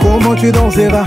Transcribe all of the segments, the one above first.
comment tu danseras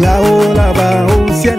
là-haut, là-bas au ciel.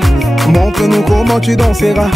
Montre-nous comment tu danseras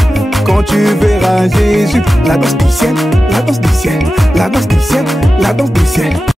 quand tu verras Jésus. La danse du ciel, la danse du ciel, la danse du ciel, la danse du ciel.